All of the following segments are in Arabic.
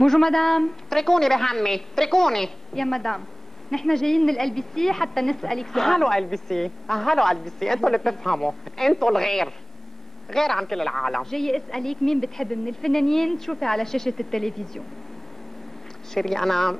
bonjour madame اتركوني بهمي اتركوني يا مدام نحن جايين من LBC حتى نسألك سؤال. هلو ال بي سي هلو ال بي سي أنتوا اللي بتفهموا. أنتوا الغير. غير عن كل العالم. جاي اسألك مين بتحب من الفنانين تشوفي على شاشة التلفزيون. chérie أنا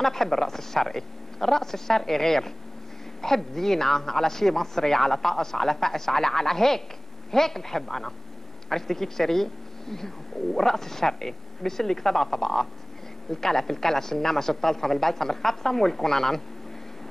أنا بحب الرقص الشرقي. الرقص الشرقي غير. بحب دينا على شيء مصري على طقش على فقش على على هيك. هيك بحب أنا. عرفتي كيف chérie؟ والرقص الشرقي بشلك سبع طبقات. الكلف الكلش النمش الطلسم البلسم الخبسم والكونانان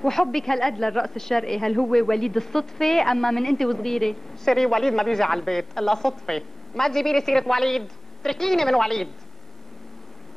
وحبك هالقد للرقص الشرقي؟ هل هو وليد الصدفة أما من أنت وصغيرة؟ chérie وليد ما بيجي على البيت إلا صدفة. ما تجيبي لي سيرة وليد. اتركيني من وليد.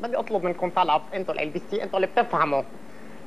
بدي أطلب منكم طلب. أنتوا LBC أنتوا اللي بتفهموا.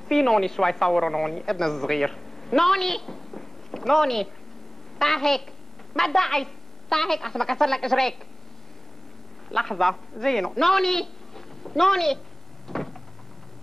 في نوني شوي صوروا نوني ابن الصغير. نوني! نوني! تعال هيك ما تدعس تعال هيك عشان بكسر لك إجريك. لحظة جينو نوني! نوني!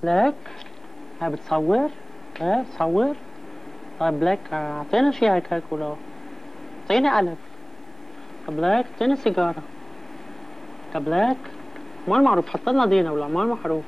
لك هاي بتصور؟ إيه بتصور؟ طيب لك اعطينا شي هيك هيك ولو أعطيني قلب. طب لك أعطيني سيجارة. طب لك مال معروف حط لنا دينا ولا مال معروف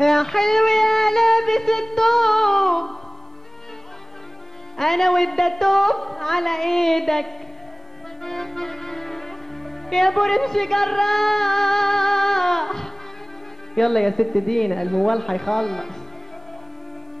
يا حلو يا لابس الثوب أنا ودي اتوب على إيدك. يا برمش جراح. يلا يا ست دينا الموال هيخلص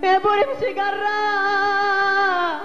يا برمش جراح.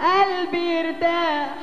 قلبي يرتاح.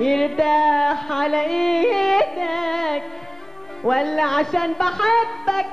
يرتاح على إيدك. ولا عشان بحبك.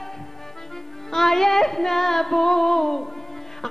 عايزنا أبوك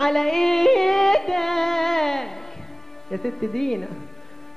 على إيدك. يا ست دينا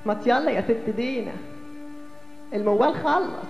ما يلا يا ست دينا. الموال خلص.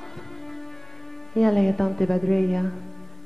يلا يا طنط بدرية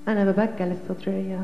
أنا ببكل السطرية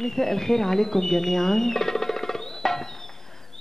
مساء الخير عليكم جميعا.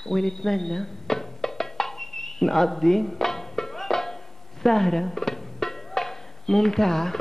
ونتمنى نقضي. سهرة ممتعة.